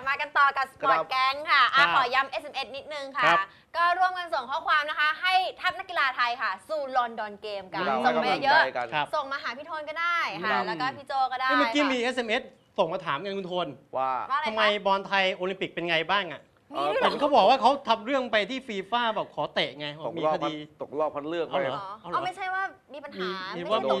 บมากันต่อกับสปอร์ตครับแก๊งค่ะอะครับขอย้ำ SMS นิดนึงค่ะครับก็ร่วมกันส่งข้อความนะคะ ให้ทัพนักกีฬาไทยค่ะ สู่ลอนดอนเกมกันเราส่ให้งกำมาลังเยใจอะกันครับๆส่งมาหาพี่โทนก็ได้ค่ะครับแล้วก็พี่โจก็ได้เอ้ยเมื่อกี้ค่ะมี SMS ส่งมาถามกันคุณโทนว่าว่าอะไรทำไมคะบอลไทยโอลิมปิกเป็นไงบ้างอะ มีด้วยเหรเห็อนเขาบอกว่าเขาทำเรื่องไปที่ฟีฟ่าบอกขอเตะไงบตอกกมีรอบคพันดี ตกรอบพันเลือกไปเอาเหร อ๋อเอาเหรอเอาไม่ใช่ว่ามีปัญหามีไม่ว่าใช่มีตก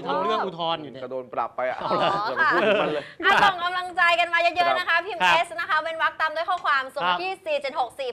รทำบเรื่องอุทธรณ์อยู่เนี่ยก็โดนปรับไปอะอ๋ออย่าค่ะไปพูดถึงมันเลย อะส่งกำลังใจกันมาเยอะๆนะคะ พิมพ์ ครับ S นะคะเว้นวรรคตามด้วยข้อความส่งครับ ที่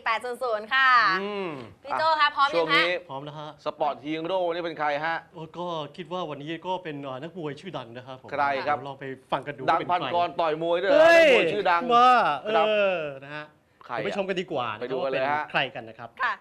4764800 ค่ะ อืมพี่โจคะพร้อมช่ยัวงงคะนี้พร้อมนะฮะสปอร์ตฮีโร่นี่เป็นใครฮะ โอ้ก็คิดว่าวันนี้ก็เป็นเอ่อนักมวยชื่อดังนะครับผมใครครับ เดี๋ยวลองไปฟังกันดูดังว่าพันเป็กรต่อยมวยด้วยเหรอเฮ้ยนักมวยชื่อดัง ว่าเอครับ อนะฮะ ใครเดี๋ยวไปอะชมกันดีกว่าไปดูกันเลยว่าฮะ ใครกันนะครับ ค่ะ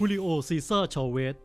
ฮูลิโอซีซ่าชาเวส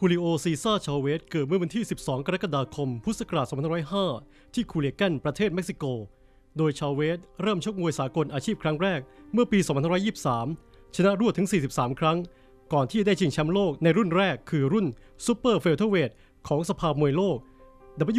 ฮูลิโอซีซ่าชาเวสเกิดเมื่อวันที่ 12 กรกฎาคม พุทธศักราช2505 ที่คูเลกันประเทศเม็กซิโก โดยชาเวสเริ่มชกมวยสากลอาชีพครั้งแรกเมื่อปี 2523 ชนะรวดถึง 43 ครั้ง ก่อนที่จะได้ชิงแชมป์โลกในรุ่นแรกคือรุ่น super featherweight ของสภามวยโลก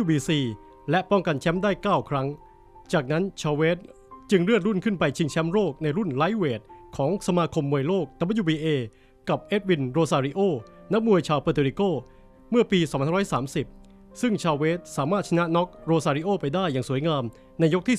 WBC และป้องกันแชมป์ได้ 9 ครั้ง จากนั้นชาเวสจึงเลื่อนรุ่นขึ้นไปชิงแชมป์โลกในรุ่น lightweightของสมาคมมวยโลก WBA กับเอ็ดวินโรซาริโอนักมวยชาวเปอร์โตริโก เมื่อปี 2530 ซึ่งชาเวสสามารถชนะน็อกโรซาริโอไปได้อย่างสวยงามในยกที่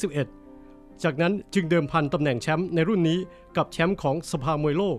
11 จากนั้นจึงเดิมพันตำแหน่งแชมป์ในรุ่นนี้กับแชมป์ของสภามวยโลก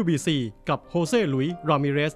WBC กับโฮเซ่หลุยส์รามิเรส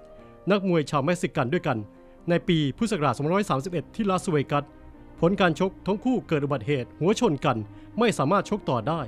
นักมวยชาวเม็กซิกันด้วยกัน ในปีพุทธศักราช2531 ที่ลาสเวกัส ผลการชกทั้งคู่เกิดอุบัติเหตุหัวชนกันไม่สามารถชกต่อได้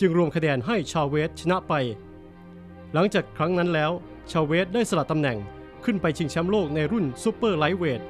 จึงรวมคะแนนให้ชาเวสชนะไป หลังจากครั้งนั้นแล้ว ชาเวสได้สละตำแหน่งขึ้นไปชิงแชมป์โลกในรุ่น super lightweight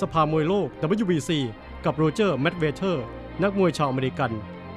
สภามวยโลก WBC กับโรเจอร์เมย์เวทเธอร์ นักมวยชาวอเมริกัน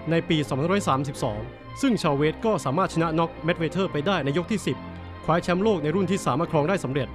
ในปี 2532 ซึ่งชาเวสก็สามารถชนะน็อกเมย์เวทเธอร์ไปได้ในยกที่ 10 คว้าแชมป์โลกในรุ่นที่สามมาครองได้สำเร็จ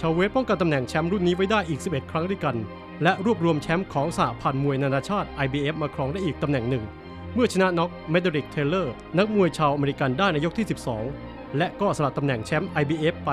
ชาเวสป้องกันตำแหน่งแชมป์รุ่นนี้ไว้ได้อีก 11 ครั้งด้วยกัน และรวบรวมแชมป์ของสหพันธ์มวยนานาชาติ IBF มาครองได้อีกตำแหน่งหนึ่ง เมื่อชนะน็อกเมลดริกเทย์เลอร์นักมวยชาวอเมริกันได้ในยกที่ 12 และก็สละตำแหน่งแชมป์ IBF ไป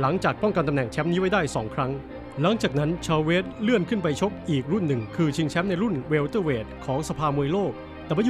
หลังจากป้องกันตำแหน่งแชมป์นี้ไว้ได้ 2 ครั้งหลังจากนั้นชาเวสเลื่อนขึ้นไปชกอีกรุ่นหนึ่ง คือชิงแชมป์ในรุ่น welterweight ของสภามวยโลก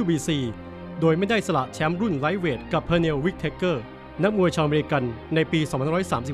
WBC โดยไม่ได้สละแชมป์รุ่น lightweight กับเพอร์เนลวิทเทเกอร์นักมวยชาวอเมริกันในปี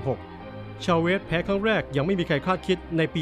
2536 ชาเวสแพ้ครั้งแรกยังไม่มีใครคาดคิดในปี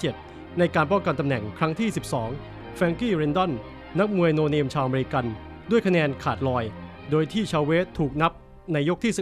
2537 ในการป้องกันตำแหน่งครั้งที่ 12 แฟรงกี้แรนดอลล์ นักมวย no name ชาวอเมริกัน ด้วยคะแนนขาดลอย โดยที่ชาเวสถูกนับในยกที่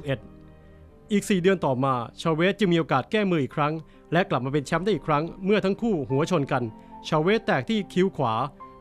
11 อีก 4 เดือนต่อมา ชาเวสจึงมีโอกาสแก้มืออีกครั้ง และกลับมาเป็นแชมป์ได้อีกครั้งเมื่อทั้งคู่หัวชนกัน ชาเวสแตกที่คิ้วขวา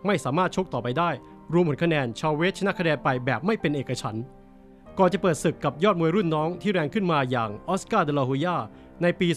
ไม่สามารถชกต่อไปได้ รวมผลคะแนนชาเวสชนะคะแนนไปแบบไม่เป็นเอกฉันท์ก่อนจะเปิดศึกกับยอดมวยรุ่นน้องที่แรงขึ้นมาอย่างออสการ์เดลาฮุยาในปี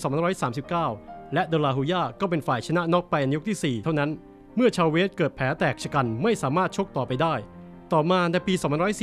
2539 และเดลาฮุยาก็เป็นฝ่ายชนะน็อกไปในยกที่ 4 เท่านั้น เมื่อชาเวสเกิดแผลแตกฉกรรจ์ไม่สามารถชกต่อไปได้ ต่อมาในปี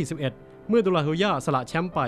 2541 เมื่อเดลาฮุยาสละแชมป์ไป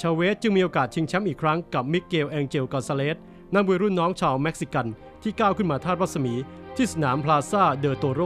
ชาเวสจึงมีโอกาสชิงแชมป์อีกครั้งกับมิเกลแองเจลกอนซาเลสนักมวยรุ่นน้องชาวเม็กซิกันที่ก้าวขึ้นมาทาบรัศมีที่สนามพลาซาเดอโตโร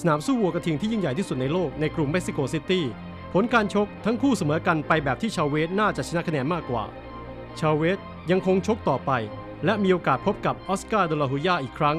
สนามสู้วัวกระทิงที่ยิ่งใหญ่ที่สุดในโลกในกรุงเม็กซิโกซิตี้ ผลการชกทั้งคู่เสมอกันไปแบบที่ชาเวสน่าจะชนะคะแนนมากกว่า ชาเวสยังคงชกต่อไป และมีโอกาสพบกับออสการ์เดลาฮุยาอีกครั้ง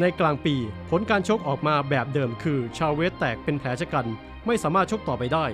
ในกลางปีผลการชกออกมาแบบเดิมคือชาเวสแตกเป็นแผลฉกรรจ์ ไม่สามารถชกต่อไปได้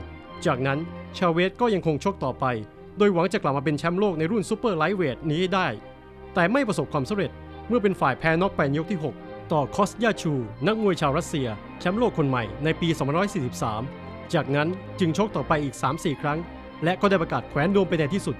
จากนั้นชาเวสก็ยังคงชกต่อไป โดยหวังจะกลับมาเป็นแชมป์โลกในรุ่น super lightweight นี้ได้ แต่ไม่ประสบความสำเร็จเมื่อเป็นฝ่ายแพ้น็อกไปในยกที่ 6 ต่อคอสตยาซู นักมวยชาวรัสเซีย แชมป์โลกคนใหม่ในปี 2543 จากนั้นจึงชกต่อไปอีก 3-4 ครั้ง และก็ได้ประกาศแขวนนวมไปในที่สุด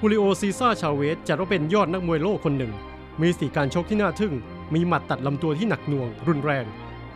ฮูลิโอซีซ่าชาเวสจัดว่าเป็นยอดนักมวยโลกคนหนึ่ง มีสถิติการชกที่น่าทึ่ง มีหมัดตัดลำตัวที่หนักหน่วง รุนแรง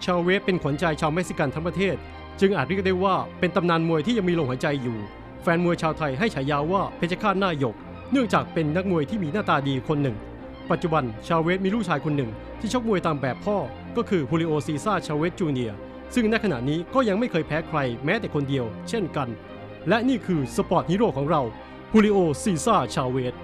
ชาเวสเป็นขวัญใจชาวเม็กซิกันทั้งประเทศ จึงอาจเรียกได้ว่าเป็นตำนานมวยที่ยังมีลมหายใจอยู่ แฟนมวยชาวไทยให้ฉายาว่าเพชฌฆาตหน้าหยก เนื่องจากเป็นนักมวยที่มีหน้าตาดีคนหนึ่ง ปัจจุบันชาเวสมีลูกชายคนหนึ่ง ที่ชกมวยตามแบบพ่อ ก็คือฮูลิโอซีซ่าชาเวสจูเนียร์ซึ่งในขณะนี้ก็ยังไม่เคยแพ้ใครแม้แต่คนเดียว เช่นกัน และนี่คือ Sport Hero ของเราฮูลิโอซีซ่าชาเวส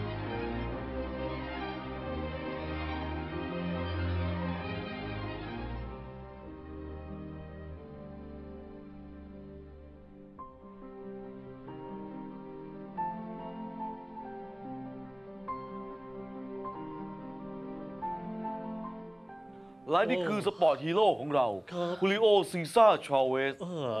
และนี่คือ Sport Hero ของเราครับ ฮูลิโอซีซ่าชาเวสเออ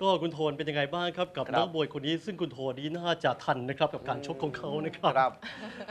ก็คุณโทนเป็นยังไงบ้างครับกับครับ นักมวยคนนี้ซึ่งคุณโทนนี้น่าจะทันนะครับกับการชกของเขานะครับ ครับ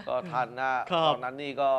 ก็ทันนะครับตอนนั้นนี่ก็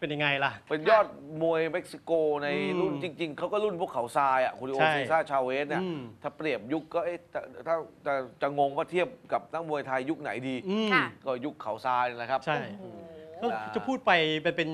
เป็นยังไงล่ะ เป็นยอดมวยเม็กซิโกในอืมรุ่นจริง ๆ เขาก็รุ่นพวกเขาทรายอะฮูลิโอใช่ซีซ่าชาเวสเนี่ยอืม ถ้าเปรียบยุคก็เอ๊ะถ้าถ้าจะจะงงว่าเทียบกับนักมวยไทยยุคไหนดี อืมค่ะ ก็ยุคเขาทรายนี่แหละครับ ใช่ โอ้โห ก็จะพูดไปเป็นเป็น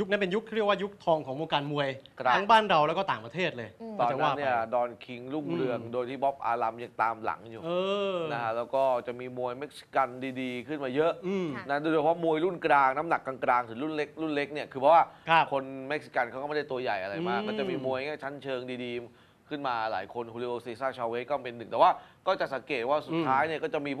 ยุคนั้นเป็นยุคเรียกว่ายุคทองของวงการมวยครับ ทั้งบ้านเราแล้วก็ต่างประเทศเลยอืมตอนจะนั้ว่านไป เนี่ยดอนคิงรุ่งเรือง อืม โดยที่บ๊อบอารัมยังตามหลังอยู่เออนะฮะแล้วก็จะมีมวยเม็กซิกันดีๆ ขึ้นมาเยอะอืมค่ะนะโดยเฉพาะมวยรุ่นกลางน้ำหนักกลางๆถึงรุ่นเล็กรุ่นเล็กเนี่ยคือเพราะว่าครับคนเม็กซิกันเขาก็ไม่ได้ตัวใหญ่อะไรมากอืม ก็จะมีมวยชั้นเชิงดีๆ ขึ้นมาหลายคนฮูลิโอซีซ่าชาเวสก็เป็นหนึ่ง แต่ว่าก็จะสังเกตว่าสุดท้ายเนี่ยก็จะมีพ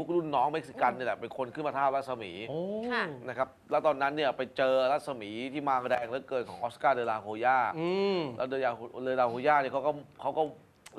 วกรุ่นน้องเม็กซิกันเนี่ยแหละเป็นคนขึ้นมาทาบรัศมีโอ้ค่ะ นะครับแล้วตอนนั้นเนี่ยไปเจอรัศมีที่มาแรงเหลือเกินของออสการ์เดลาโฮย่าอืม แล้วเดลาเดลาโฮย่าเนี่ยเขาก็เขาก็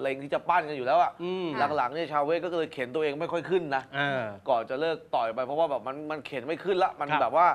เล็งที่จะปั้นกันอยู่แล้วอะอืมค่ะหลังๆเนี่ยชาเวสก็เลยเข็นตัวเองไม่ค่อยขึ้นนะอ่าก่อนจะเลิกต่อยไปเพราะว่าแบบมันมันเข็นไม่ขึ้นละมันครับ แบบว่า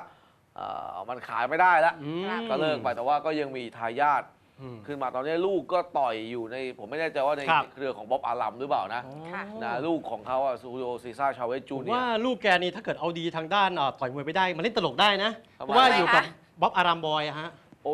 เอ่อมันขายไม่ได้ละอืม ก็เลิกไปแต่ว่าก็ยังมีทายาทอืม ขึ้นมาตอนนี้ลูกก็ต่อยอยู่ในผมไม่แน่ใจว่าในครับ เครือของบ๊อบอารัมหรือเปล่านะค่ะ นะลูกของเขาอะซูริโอซีซ่าชาเวสจูผมเนียว่าร์ ลูกแกนี่ถ้าเกิดเอาดีทางด้านอ่าต่อยมวยไปได้มันเล่นตลกได้นะทำไม เพราะว่าอยู่กับทำไมคะบ๊อบอารามบอยอะฮะโอ้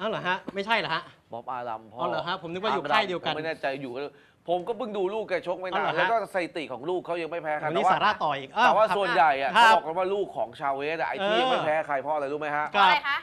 อ้าวเหรอฮะไม่ใช่เหรอฮะ บ๊อบอารัมพ่ออ๋อเหรอฮะผมนึกว่าอยู่ค่ายเดียวกันผมไม่แน่ใจอยู่กันผมก็เพิ่งดูลูกแกชกไม่อ๋อเหรนาอนฮะ แล้วก็สถิติของลูกเขายังไม่แพ้ใครวันแต่นี้ว่าสาระต่อยอีกอ้แต่ว่าครับ ส่วนใหญ่อะครัเขาบบอกกันว่าลูกของชาเวสอะไอที่เออยังไม่แพ้ใครเพราะอะไรรู้ไหมฮะ เพราะอะไรคะ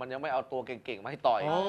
มันยังไม่เอาตัวเก่งๆมาให้ต่อย อ๋อ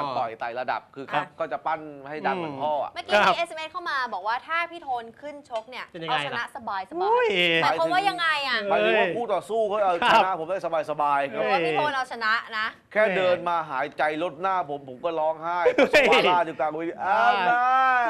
มันต่อยไต่ระดับคือครัเขาบก็จะปั้นให้ดังเหมือนพ่ออะ เมื่อกี้ครับมี SMS เข้ามาบอกว่าถ้าพี่โทนขึ้นชกเนี่ยเป็นยังไงเอาชนะล่ะ สบายสบาอุ้ย ย หมายความว่ายังไงอะหมายถึงว่าคู่ต่อสู้เขาเอาคชรับนะผมได้สบายๆคหรัรืบ อว่าพี่โทนเอาชนะนะ แค่เดินมาหายใจลดหน้าผมผมก็ร้องไห้ปัสสาวะราดอยู่กลางเวทีอ้าวนะ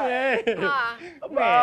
เอ้ย ค่ะบ้า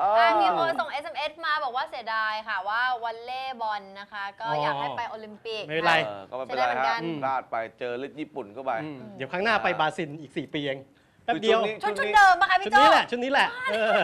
อ้าวอะมีคนส่ง SMS มาบอกว่าเสียดายค่ะว่าวันเล่บอลนะคะ ก็อ๋ออยอากให้ไปโอลิมปิก ไม่เป็นไร เออก็ไม่เป็นไรจะได้เหมือนกัฮะนพลาดไปเจอฤทธิ์ญี่ปุ่นเข้าไปอืมเดี๋ยวครั้งหน้าไปบราซิลอีก 4 ปีเองแป๊บคือเดียวช่วงนี้ชุดชุดเดิมปะคะชุพี่ดโจนี้แหละ ชุดนี้แหละเออ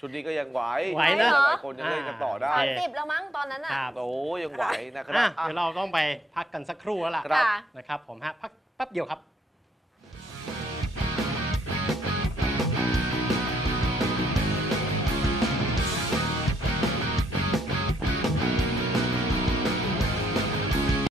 ชุดนี้ก็ยังไหวไหวนะหลายคนยังเล่นกันต่อได้สามสิบแล้วมั้งตอนนั้นอะครับโอ้ยังไหวนะคอะรับอะเดี๋ยวเราต้องไปพักกันสักครู่แล้วล่ะ ครับ ค่ะ นะครับผมฮะพักแป๊บเดียวครับ